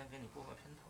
先给你播个片头。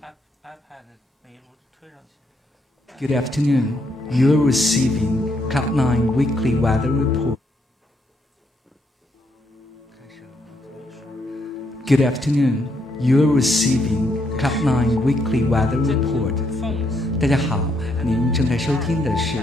i iPad 每一路推上去。Good afternoon. You are receiving Cloud9 Weekly Weather Report. Good afternoon. You are receiving Cloud9 Weekly Weather Report. 大家好，您正在收听的是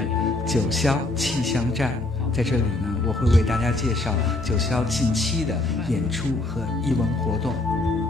九霄气象站。在这里呢，我会为大家介绍九霄近期的演出和艺文活动。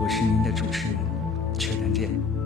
我是您的主持人，车丹见。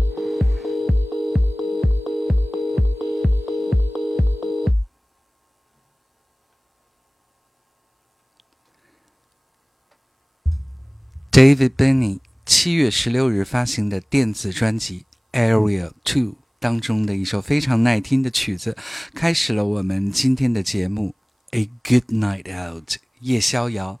David Benny 七月十六日发行的电子专辑《Area Two》当中的一首非常耐听的曲子，开始了我们今天的节目《A Good Night Out》夜逍遥。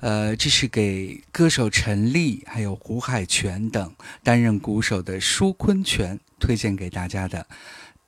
呃，这是给歌手陈粒还有胡海泉等担任鼓手的舒坤泉推荐给大家的。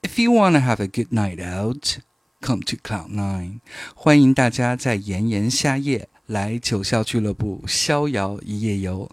If you wanna have a good night out, come to Cloud Nine。欢迎大家在炎炎夏夜来九霄俱乐部逍遥一夜游。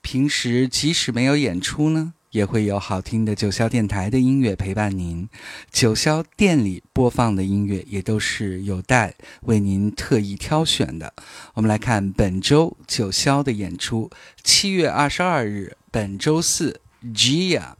平时即使没有演出呢，也会有好听的九霄电台的音乐陪伴您。九霄店里播放的音乐也都是有待为您特意挑选的。我们来看本周九霄的演出，七月二十二日，本周四，Gia。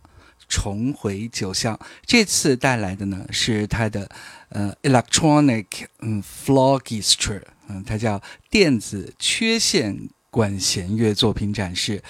重回九霄，这次带来的呢是他的呃 electronic 嗯 flogistry，嗯，它叫电子缺陷管弦乐作品展示，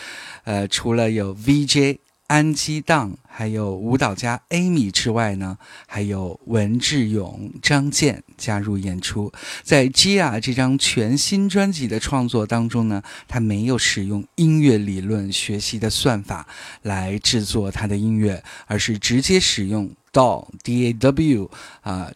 呃，除了有 VJ。安基档，还有舞蹈家 Amy 之外呢，还有文志勇、张健加入演出。在 Gia 这张全新专辑的创作当中呢，他没有使用音乐理论学习的算法来制作他的音乐，而是直接使用 DAW D A W 啊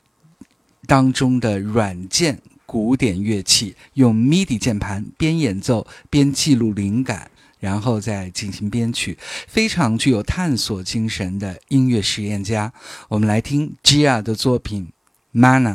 当中的软件古典乐器，用 MIDI 键盘边演奏边记录灵感。然后再进行编曲，非常具有探索精神的音乐实验家。我们来听 Gia 的作品《Mana》，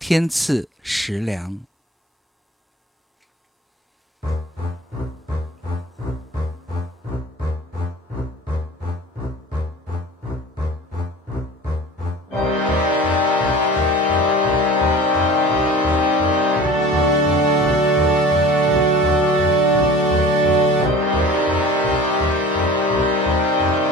天赐食粮。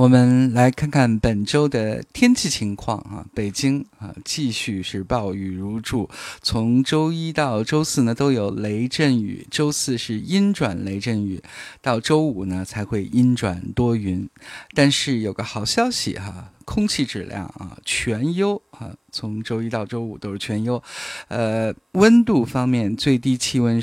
我们来看看本周的天气情况啊，北京啊继续是暴雨如注，从周一到周四呢都有雷阵雨，周四是阴转雷阵雨，到周五呢才会阴转多云。但是有个好消息哈，空气质量啊全优啊，从周一到周五都是全优。呃，温度方面，最低气温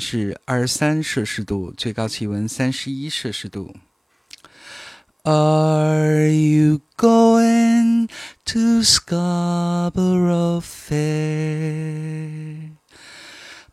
是二十三摄氏度，最高气温三十一摄氏度。Are you going to Scarborough Fair?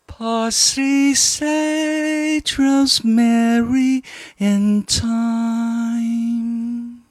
Parsley, sage, rosemary, and thyme.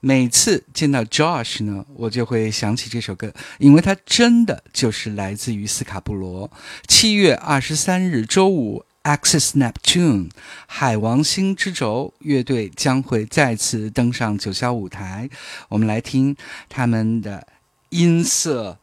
每次见到 Josh 呢，我就会想起这首歌，因为它真的就是来自于斯卡布罗。七月二十三日周五。 Axis Neptune，海王星之轴乐队将会再次登上九霄舞台。我们来听他们的音色、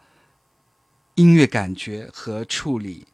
音乐感觉和处理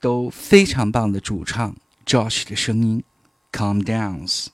都非常棒的主唱 Josh 的声音，Calm Downs。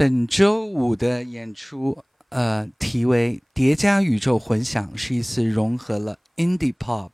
本周五的演出呃，题为《叠加宇宙混响》，是一次融合了 indie pop、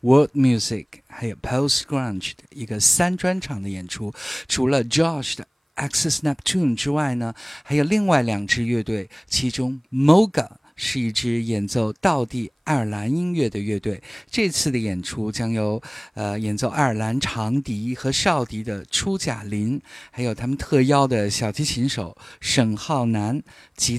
world music 还有 post grunge 的一个三专场的演出。除了 Josh 的 Access Neptune 之外呢，还有另外两支乐队，其中 Moga。是一支演奏道地爱尔兰音乐的乐队。这次的演出将由呃演奏爱尔兰长笛和哨笛的初甲林，还有他们特邀的小提琴手沈浩南、吉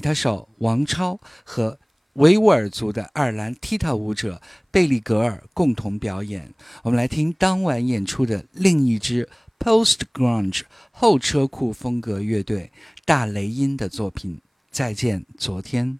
他手王超和维吾尔族的爱尔兰踢踏舞者贝利格尔共同表演。我们来听当晚演出的另一支 Post Grunge 后车库风格乐队大雷音的作品《再见昨天》。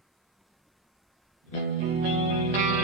Thank you.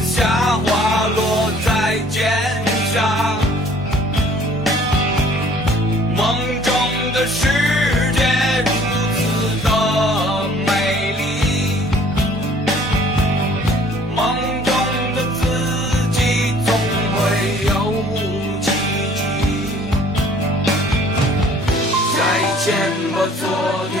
我昨天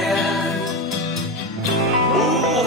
不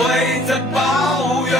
会再抱怨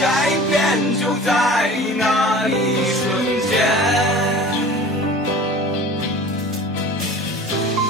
改变就在那一瞬间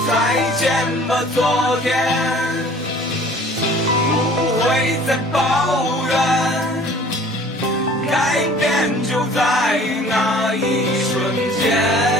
再见吧昨天不会再抱怨改变就在那一瞬间？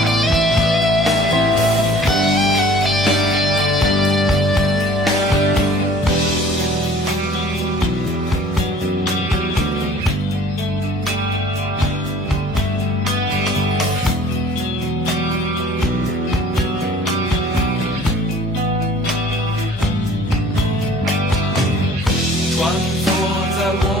amor.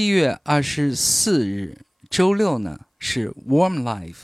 七月二十四日，周六呢是 Warm Life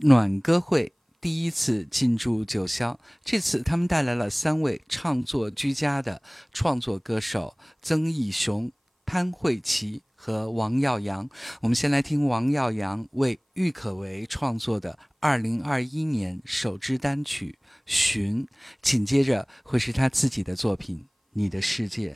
暖歌会第一次进驻九霄。这次他们带来了三位唱作居家的创作歌手：曾义雄、潘慧琪和王耀阳。我们先来听王耀阳为郁可唯创作的二零二一年首支单曲《寻》，紧接着会是他自己的作品《你的世界》。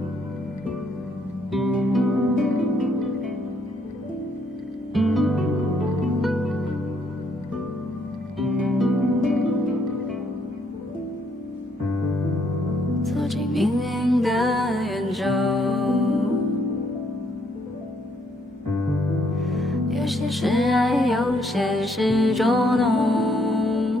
现实捉弄。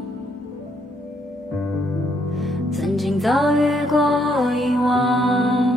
曾经遭遇过遗忘，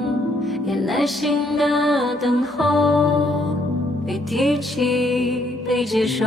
也耐心的等候，被提起，被接受。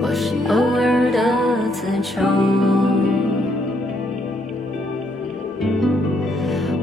或是偶尔的刺痛，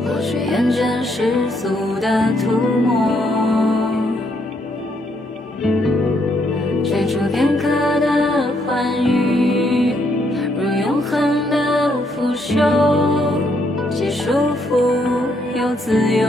或许厌倦世俗的涂自由。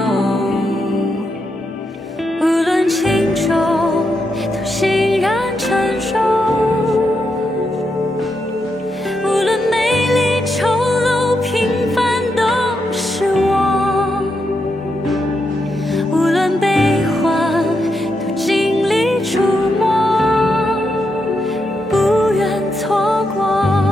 无论轻重，都欣然承受。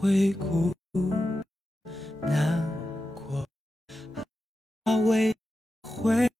会孤难过，怕为回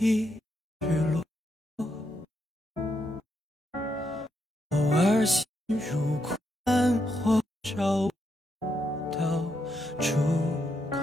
忆日落。偶尔陷入困惑，找不到出口，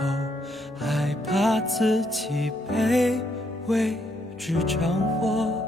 害怕自己被未知掌握。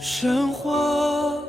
生活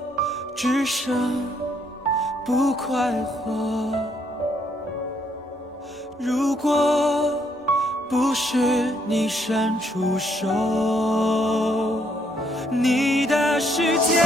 只剩不快活。如果不是你伸出手，你的世界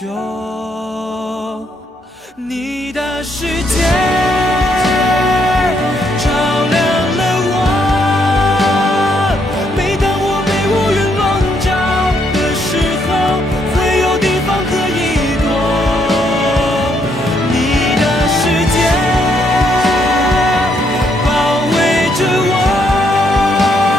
就。你的世界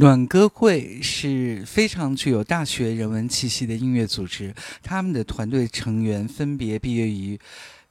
暖歌会是非常具有大学人文气息的音乐组织，他们的团队成员分别毕业于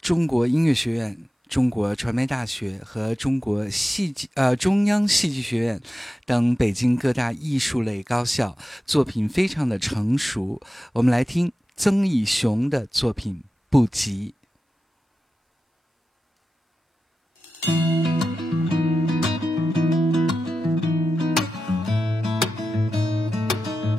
中国音乐学院、中国传媒大学和中国戏剧呃中央戏剧学院等北京各大艺术类高校，作品非常的成熟。我们来听曾以雄的作品《不急》。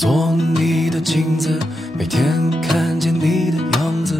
做你的镜子，每天看见你的样子。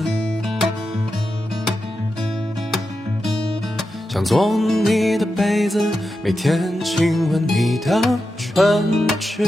想做你的被子，每天亲吻你的唇齿。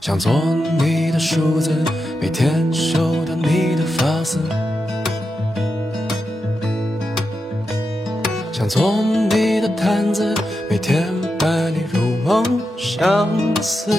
想做你的梳子，每天收到你的发丝。想做你的毯子，相思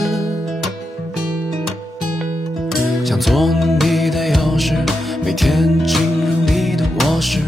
想做你的钥匙每天进入你的卧室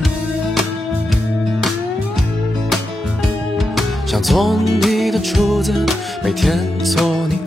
想做你的厨子。每天做你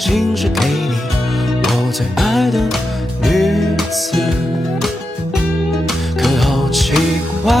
一首情诗给你，我最爱的女子。可好奇怪，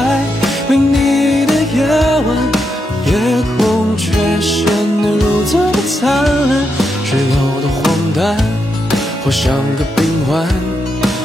为你的夜晚，夜空却显得如此的灿烂，是有多荒诞，或像个病患，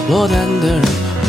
落单的人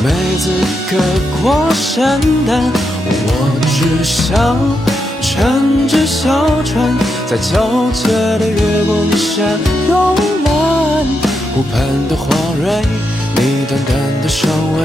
没资格过圣诞。我只想乘着小船，在皎洁的月光下慵懒。湖畔的花蕊，你淡淡的香味，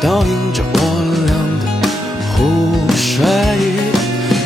倒映着我俩的湖水。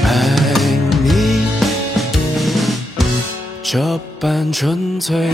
爱你这般纯粹。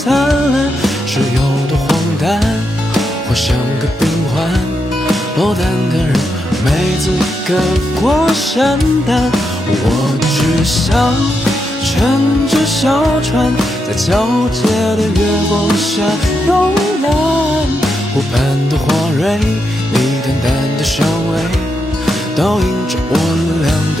着我俩的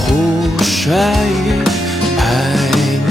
湖水。爱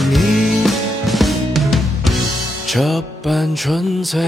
你这般纯粹，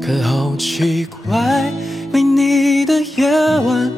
可好奇怪，没你的夜晚。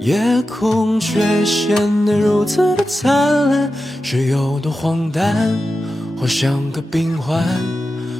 夜空却显得如此的灿烂，是有多荒诞，或像个病患，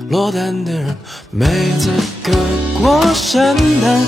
落单的人没资格过圣诞。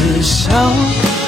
只想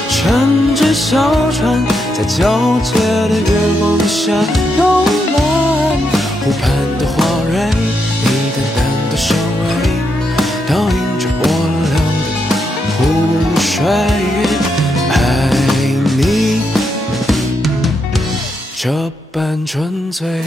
乘着小船，在皎洁的月光下慵懒。湖畔的花蕊，你淡淡的香味，倒映着我俩的湖水。爱你这般纯粹。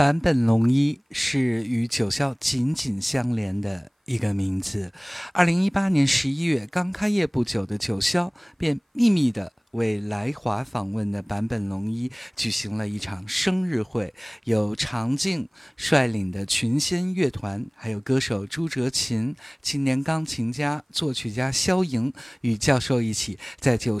坂本龙一是与九霄紧紧相连的一个名字。二零一八年十一月，刚开业不久的九霄便秘密的为来华访问的坂本龙一举行了一场生日会，由常静率领的群仙乐团，还有歌手朱哲琴、青年钢琴家、作曲家肖莹与教授一起，在九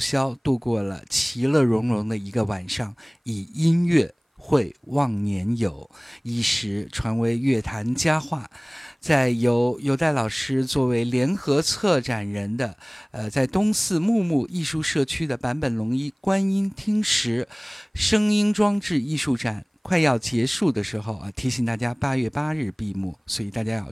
霄度过了其乐融融的一个晚上，以音乐。会忘年友，一时传为乐坛佳话。在由尤代老师作为联合策展人的，呃，在东四木木艺术社区的坂本龙一观音厅时声音装置艺术展快要结束的时候啊，提醒大家八月八日闭幕，所以大家要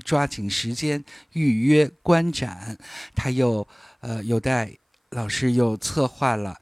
抓紧时间预约观展。他又呃，有待老师又策划了。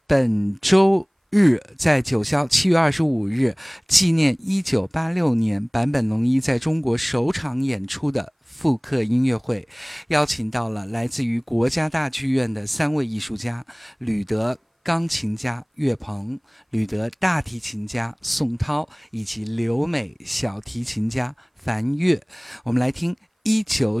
本周日在九霄七月二十五日纪念一九八六年坂本龙一在中国首场演出的复刻音乐会，邀请到了来自于国家大剧院的三位艺术家：吕德钢琴家岳鹏、吕德大提琴家宋涛以及留美小提琴家樊跃。我们来听一九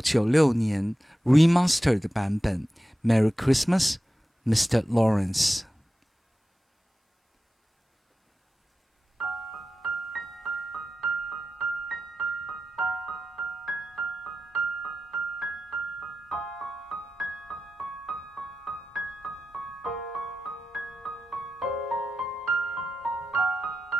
九六年 remastered 的版本《Merry Christmas, Mr. Lawrence》。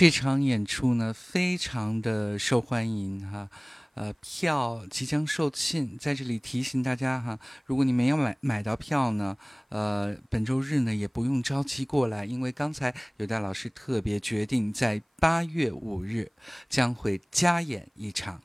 这场演出呢，非常的受欢迎哈。呃，票即将售罄，在这里提醒大家哈，如果你没有买买到票呢，呃，本周日呢也不用着急过来，因为刚才有戴老师特别决定，在八月五日将会加演一场。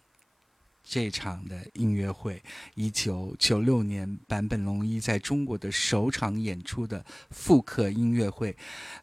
这场的音乐会，一九九六年坂本龙一在中国的首场演出的复刻音乐会，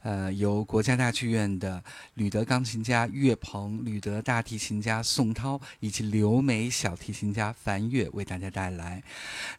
呃，由国家大剧院的吕德钢琴家岳鹏、吕德大提琴家宋涛以及刘梅小提琴家樊跃为大家带来。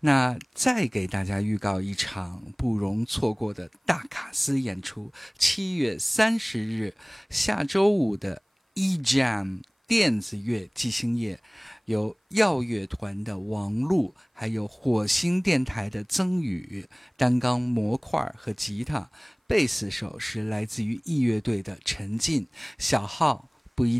那再给大家预告一场不容错过的大卡司演出，七月三十日下周五的 E Jam 电子乐即兴夜。有耀乐团的王璐，还有火星电台的曾宇，单钢模块和吉他，贝斯手是来自于 E 乐队的陈进，小号不一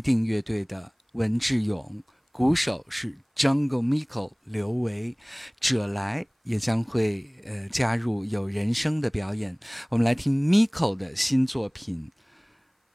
定乐队的文志勇，鼓手是 Jungle Miko 刘维，者来也将会呃加入有人声的表演。我们来听 Miko 的新作品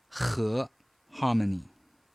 和 Harmony。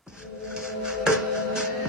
Thank you.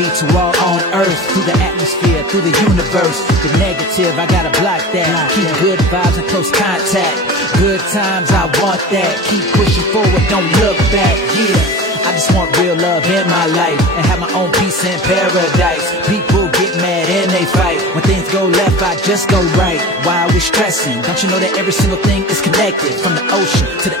To all on earth through the atmosphere, through the universe. The negative, I gotta block that. Keep good vibes and close contact. Good times, I want that. Keep pushing forward, don't look back. Yeah. I just want real love in my life and have my own peace in paradise. People get mad and they fight. When things go left, I just go right. Why are we stressing? Don't you know that every single thing is connected? From the ocean to the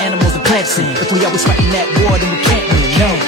animals and plants. If we always fighting that war, then we can't win. No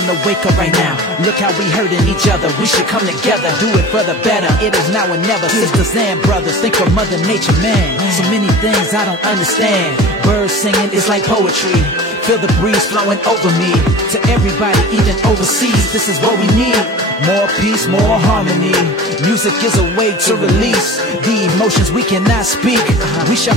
time to wake up right now. Look how we hurting each other. We should come together, do it for the better. It is now and never. Sisters and brothers, think of Mother Nature, man. So many things I don't understand. Birds singing is like poetry. Feel the breeze flowing over me. To everybody, even overseas, this is what we need. More peace, more harmony. Music is a way to release the emotions we cannot speak. We shall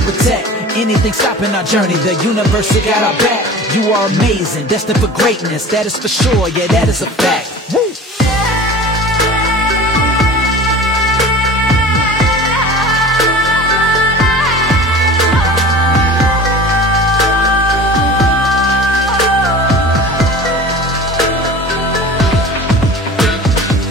protect anything stopping our journey. The universe got our back. You are amazing, destined for greatness. That is for sure. Yeah, that is a fact.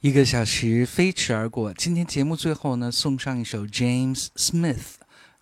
一个小时飞驰而过，今天节目最后呢，送上一首 James Smith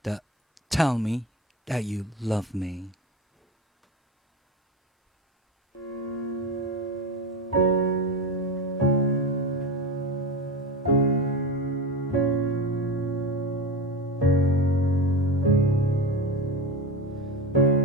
的《Tell Me That You Love Me》。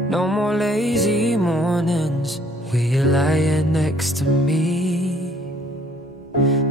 No more lazy mornings where you're lying next to me.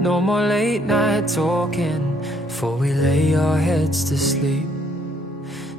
No more late night talking before we lay our heads to sleep.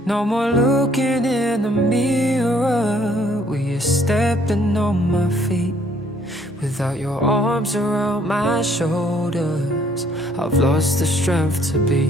No more looking in the mirror where you're stepping on my feet. Without your arms around my shoulders, I've lost the strength to be.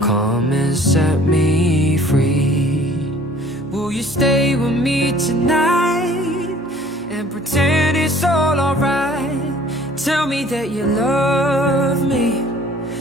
Come and set me free. Will you stay with me tonight and pretend it's all alright? Tell me that you love me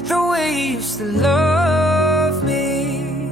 the way you used to love me.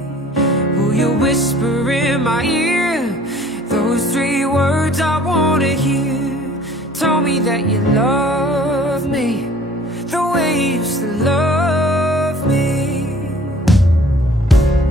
Will you whisper in my ear those three words I wanna hear? Tell me that you love me the way you used to love me.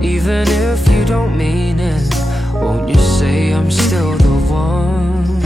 Even if you don't mean it, won't you say I'm still the one?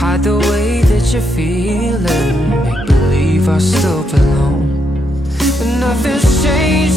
Hide the way that you're feeling, make believe I still belong. But nothing's changed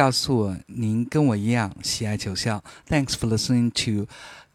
告诉我您跟我一样喜爱九霄。Thanks for listening to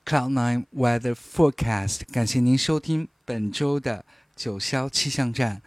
Cloud9 Weather Forecast。感谢您收听本周的九霄气象站。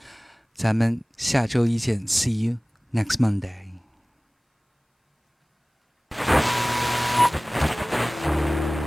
咱们下周一见，See you next Monday。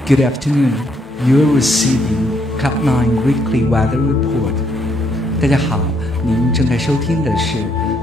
Good afternoon. You are receiving Cloud9 Weekly Weather Report. 大家好，您正在收听的是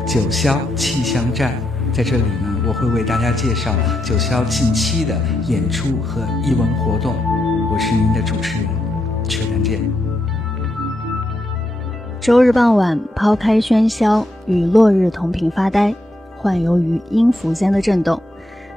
九霄气象站。在这里呢， 我会为大家介绍九霄近期的演出和艺文活动。我是您的主持人，车丹健。周日傍晚，抛开喧嚣，与落日同频发呆，幻游于音符间的震动。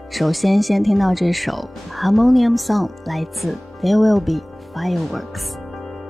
首先，先听到这首《Harmonium Song》，来自 There Will Be Fireworks。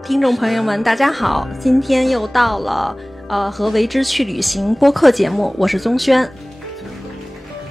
听众朋友们，大家好！今天又到了呃和为之去旅行播客节目，我是宗轩。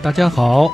大家好，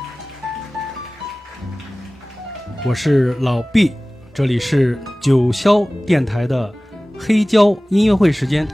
我是老毕，这里是九霄电台的黑胶音乐会时间。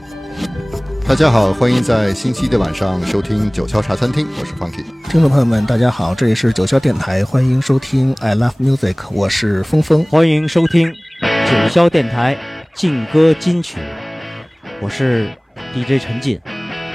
大家好，欢迎在星期一的晚上收听九霄茶餐厅，我是 Funky。听众朋友们，大家好，这里是九霄电台，欢迎收听 I Love Music，我是峰峰。欢迎收听九霄电台劲歌金曲，我是 DJ 陈进。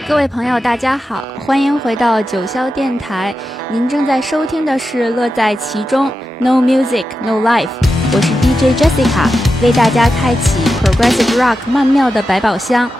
各位朋友，大家好，欢迎回到九霄电台，您正在收听的是乐在其中，no music，no life。我是 DJ Jessica，为大家开启 progressive rock 曼妙的百宝箱。Love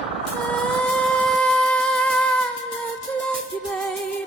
to love you baby，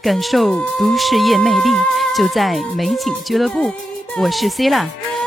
感受都市夜魅力，就在美景俱乐部。我是 Sila，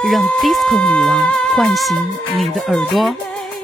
让 Disco 女王唤醒你的耳朵。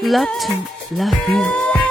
Love to love you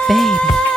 baby。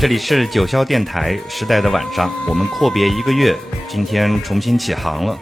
这里是九霄电台时代的晚上，我们阔别一个月，今天重新起航了。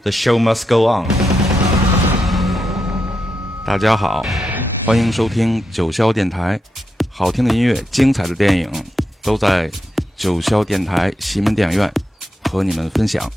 The show must go on。大家好，欢迎收听九霄电台，好听的音乐、精彩的电影都在九霄电台西门电影院和你们分享。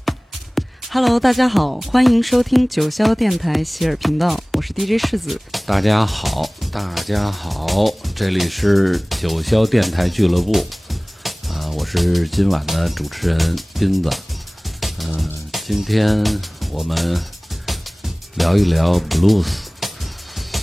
Hello，大家好，欢迎收听九霄电台喜尔频道，我是 DJ 世子。大家好，大家好，这里是九霄电台俱乐部，啊、我是今晚的主持人斌子。嗯、今天我们聊一聊 blues。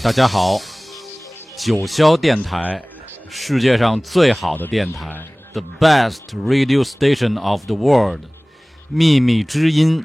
大家好，九霄电台，世界上最好的电台，the best radio station of the world，秘密之音